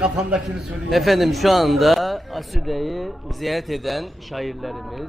kafamdakini söyleyeyim. Efendim şu anda Asude'yi ziyaret eden şairlerimiz,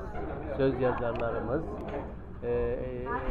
söz yazarlarımız, e,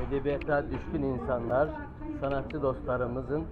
edebiyata düşkün insanlar, sanatçı dostlarımızın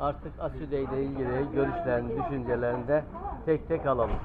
artık Asude ile ilgili görüşlerini, düşüncelerini de tek tek alalım.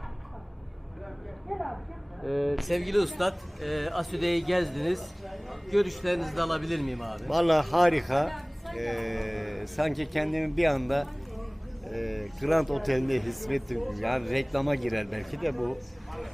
E, sevgili Ustad, e, Asude'yi gezdiniz. Görüşlerinizi de alabilir miyim abi? Vallahi harika. Ee, sanki kendimi bir anda e, Grand Otel'de hissettim. Yani reklama girer belki de bu.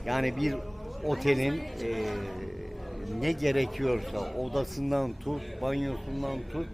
Yani bir otelin e, ne gerekiyorsa odasından tut, banyosundan tut,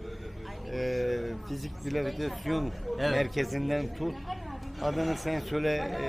e, fizik rehabilitasyon Evet. merkezinden tut, adını sen söyle, e,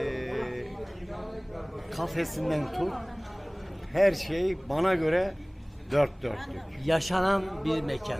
kafesinden tut, her şey bana göre dört dörtlük. Yaşanan bir mekan.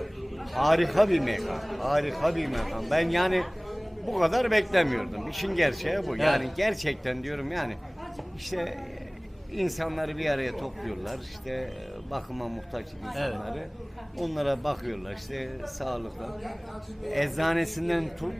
Harika bir mekan. Harika bir mekan. Ben yani bu kadar beklemiyordum. İşin gerçeği bu. Yani gerçekten diyorum yani işte insanları bir araya topluyorlar. İşte bakıma muhtaç insanları. Onlara bakıyorlar işte sağlıkla. Eczanesinden tut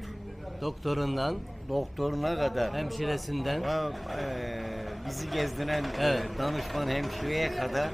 Doktorundan, doktoruna kadar. hemşiresinden. Ha, e, bizi gezdiren e, Evet. danışman hemşireye kadar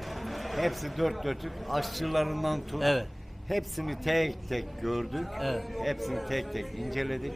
hepsi dört dörtlük aşçılarından tut. Evet. Hepsini tek tek gördük. Evet. Hepsini tek tek inceledik.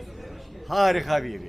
Harika bir yer.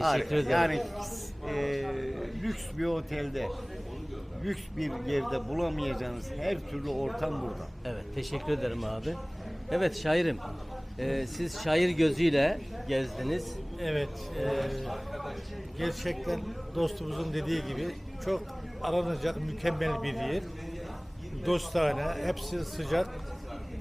Harika. ederim. Yani e, lüks bir otelde, lüks bir yerde bulamayacağınız her türlü ortam burada. Evet, teşekkür ederim abi. Evet şairim, e, siz şair gözüyle gezdiniz. Evet, e, gerçekten dostumuzun dediği gibi çok aranacak mükemmel bir yer. Dostane, hepsi sıcak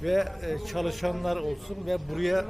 ve e, çalışanlar olsun ve buraya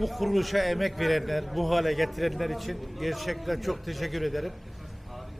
bu kuruluşa emek verenler, bu hale getirenler için gerçekten çok teşekkür ederim.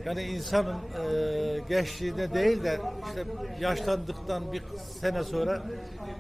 Yani insanın e, gençliğinde değil de işte yaşlandıktan bir sene sonra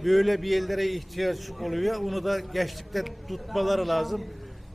böyle bir yerlere ihtiyaç oluyor. Onu da gençlikte tutmaları lazım.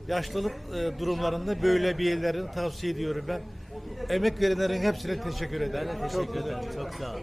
Yaşlılık e, durumlarında böyle bir yerlerini tavsiye ediyorum ben. Emek verenlerin hepsine teşekkür ederim. Ben de teşekkür ederim, çok sağ olun.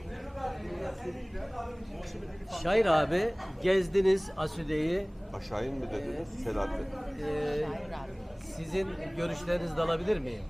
Şair abi, gezdiniz Asude'yi. Aşağı mı dediniz? Selahattin. E, sizin görüşlerinizi de alabilir miyim?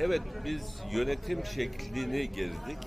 Evet biz yönetim şeklini gezdik.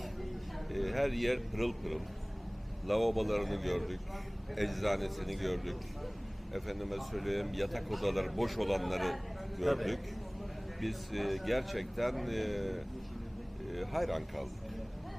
Ee, Her yer pırıl pırıl. Lavabolarını gördük. Eczanesini gördük. Efendime söyleyeyim yatak odaları boş olanları gördük. Biz e, gerçekten e, e, hayran kaldık.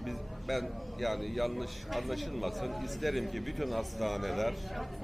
Biz, ben yani yanlış anlaşılmasın isterim ki bütün hastaneler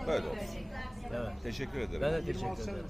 böyle olsun. Evet. Teşekkür ederim. Ben de teşekkür ederim.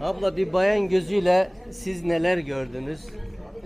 Abla bir bayan gözüyle siz neler gördünüz?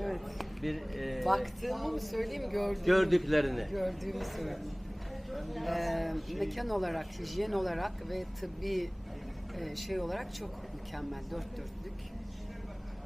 Evet. Bir e, Baktığımı mı söyleyeyim, gördüğümü gördüklerini. Gördüğümü söyleyeyim. Ee, mekan olarak, hijyen olarak ve tıbbi e, şey olarak çok mükemmel, dört dörtlük.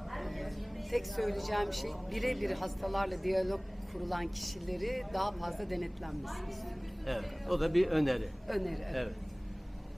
Ee, tek söyleyeceğim şey birebir hastalarla diyalog kurulan kişileri daha fazla denetlenmesini istiyorum. Evet. O da bir öneri. Öneri. evet.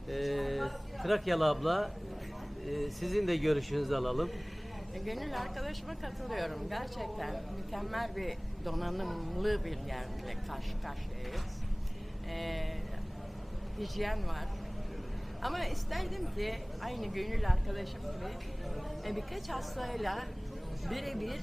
Evet. Ee, Trakyalı abla, e, sizin de görüşünüzü alalım. E, Gönül arkadaşıma katılıyorum. Gerçekten mükemmel bir donanımlı bir yerle karşı karşıyayız. E, hijyen var. Ama isterdim ki aynı Gönül arkadaşım gibi e, birkaç hastayla birebir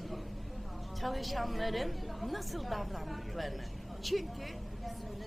çalışanların nasıl davrandıklarını. Çünkü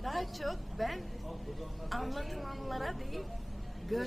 daha çok ben anlatılanlara değil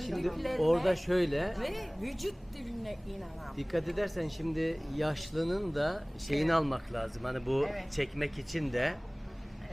Şimdi gördüklerine orada şöyle ve vücut diline inanan. dikkat edersen şimdi yaşlının da şeyini almak lazım. Hani bu Evet. çekmek için de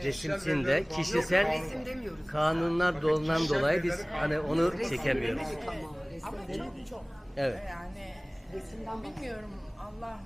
resim için de kişisel Resim demiyoruz. kanunlar dolundan dolayı biz hani onu çekemiyoruz. Ama, resim Ama demedik. çok çok. Evet. Yani Resimden bilmiyorum Allah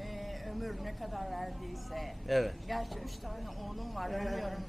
e, ömür ne kadar verdiyse. Evet. Gerçi üç tane oğlum var bilmiyorum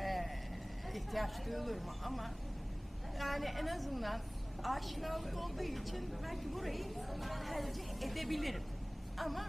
e, ihtiyaç duyulur mu ama yani en azından aşinalık olduğu için belki burayı tercih edebilirim. Ama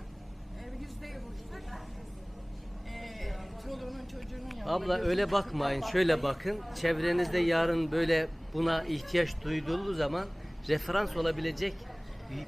Abla öyle bakmayın. Şöyle bakın. Çevrenizde yarın böyle buna ihtiyaç duyduğu zaman referans olabilecek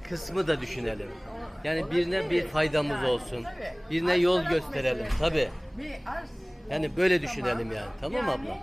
kısmı da düşünelim. Yani birine bir faydamız olsun. Birine yol gösterelim. Tabii. Yani böyle düşünelim yani. Tamam abla?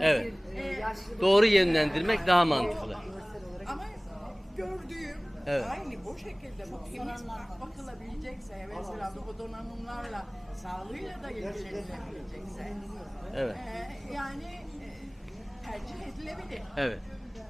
Evet. Doğru yönlendirmek daha mantıklı. Ama gördüğüm Evet. aynı bu şekilde bu temiz bakılabilecekse mesela bu donanımlarla sağlığıyla da ilgilenebilecekse Evet. e, yani e, tercih edilebilir. Evet.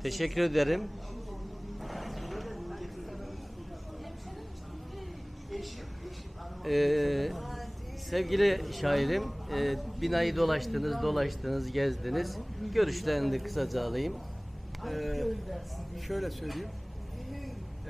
Teşekkür ederim. Ee, sevgili şairim, e, binayı dolaştınız, dolaştınız, gezdiniz. Görüşlerini de kısaca alayım. Ee, şöyle söyleyeyim.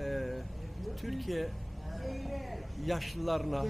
Ee, Türkiye yaşlılarına,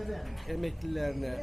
emeklilerine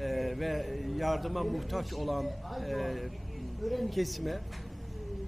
e, ve yardıma muhtaç olan e, kesime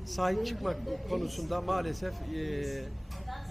sahip çıkmak konusunda maalesef e,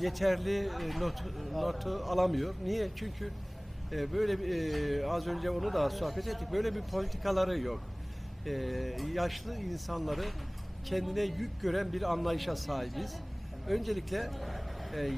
yeterli e, not, notu alamıyor. Niye? Çünkü e, böyle bir, e, az önce onu da sohbet ettik. Böyle bir politikaları yok. E, yaşlı insanları kendine yük gören bir anlayışa sahibiz. Öncelikle e,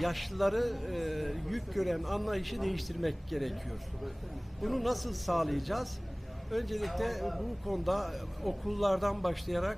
yaşlıları e, yük gören anlayışı değiştirmek gerekiyor. Bunu nasıl sağlayacağız? Öncelikle bu konuda okullardan başlayarak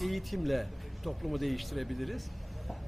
eğitimle toplumu değiştirebiliriz.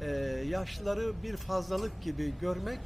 Ee, yaşlıları bir fazlalık gibi görmek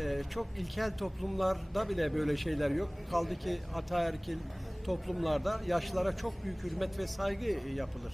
e, çok ilkel toplumlarda bile böyle şeyler yok. Kaldı ki ataerkil toplumlarda yaşlılara çok büyük hürmet ve saygı yapılır.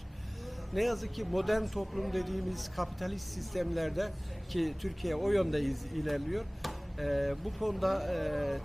Ne yazık ki modern toplum dediğimiz kapitalist sistemlerde ki Türkiye o yönde iz- ilerliyor. Ee, bu konuda e,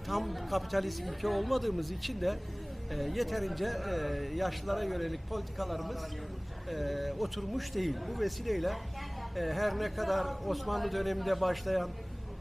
tam kapitalist ülke olmadığımız için de e, yeterince e, yaşlılara yönelik politikalarımız e, oturmuş değil. Bu vesileyle e, her ne kadar Osmanlı döneminde başlayan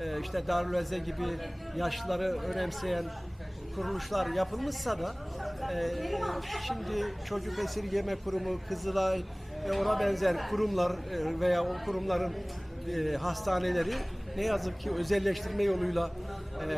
e, işte Darüleze gibi yaşlıları önemseyen kuruluşlar yapılmışsa da e, şimdi çocuk esirgeme kurumu, Kızılay ve ona benzer kurumlar e, veya o kurumların e, hastaneleri ne yazık ki özelleştirme yoluyla e,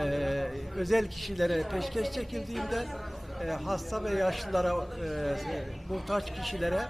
özel kişilere peşkeş çekildiğinde hasta ve yaşlılara, muhtaç kişilere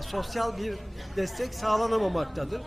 sosyal bir destek sağlanamamaktadır.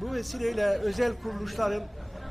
Bu vesileyle özel kuruluşların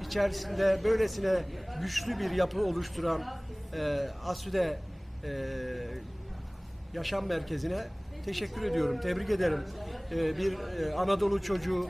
içerisinde böylesine güçlü bir yapı oluşturan e, ASÜDE e, Yaşam Merkezi'ne teşekkür ediyorum, tebrik ederim. E, bir e, Anadolu çocuğu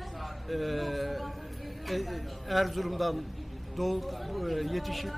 e, e, Erzurum'dan doğup e, yetişip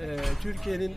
e, Türkiye'nin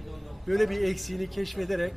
böyle bir eksiğini keşfederek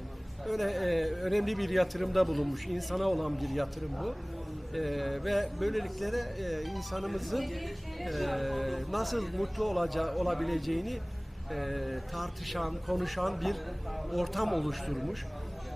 öyle e, önemli bir yatırımda bulunmuş. insana olan bir yatırım bu. E, ve böylelikle de e, insanımızın e, nasıl mutlu olacağı olabileceğini e, tartışan, konuşan bir ortam oluşturmuş.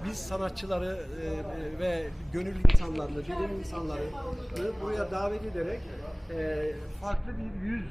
Biz sanatçıları e, ve gönül insanlarını, bilim insanlarını buraya davet ederek e, farklı bir yüz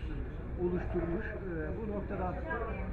oluşturmuş. E, bu noktada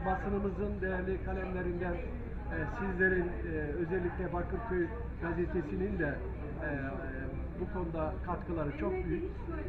basınımızın değerli kalemlerinden sizlerin özellikle Bakırköy gazetesinin de e, bu konuda katkıları çok büyük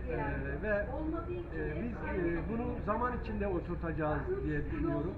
E, ve e, biz e, bunu zaman içinde oturtacağız diye düşünüyorum.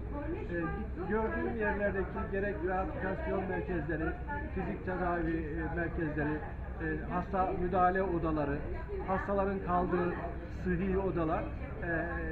E, gördüğüm yerlerdeki gerek rehabilitasyon merkezleri, fizik tedavi e, merkezleri, e, hasta müdahale odaları, hastaların kaldığı sıhhi odalar e,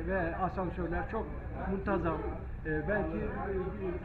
ve asansörler çok muntazam. E, belki e,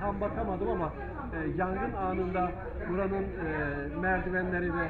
tam bakamadım ama e, yangın anında buranın e, merdivenleri ve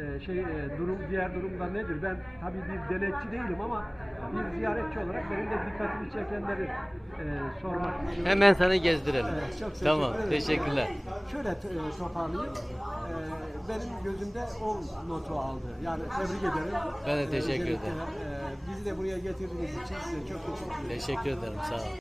e, şey e, durum diğer durumda nedir? Ben tabii bir denetçi değilim ama bir ziyaretçi olarak benim de dikkatimi çekenleri e, sormak istiyorum. Hemen sana gezdirelim. Evet, çok teşekkür Tamam, ederim. teşekkürler. Şöyle e, toparlayayım. E, benim gözümde 10 notu aldı. Yani tebrik ederim. Ben de teşekkür ederim. e, bizi de buraya getirdiğiniz için size çok teşekkür ederim. Teşekkür ederim. Sağ ol.